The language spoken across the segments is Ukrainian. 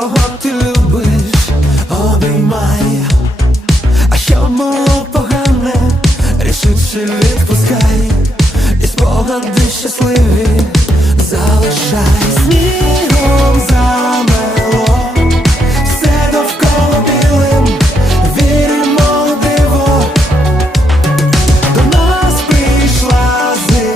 кого ти любиш, обіймай, а що було погане, рішуче відпускай, і спогади щасливі залишай.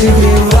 ты вливаешь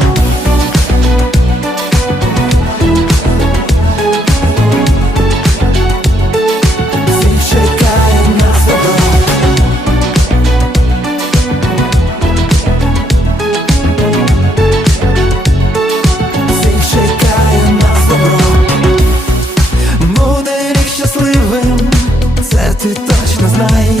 ти точно знай,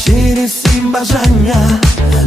щирі всі бажання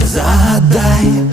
задай.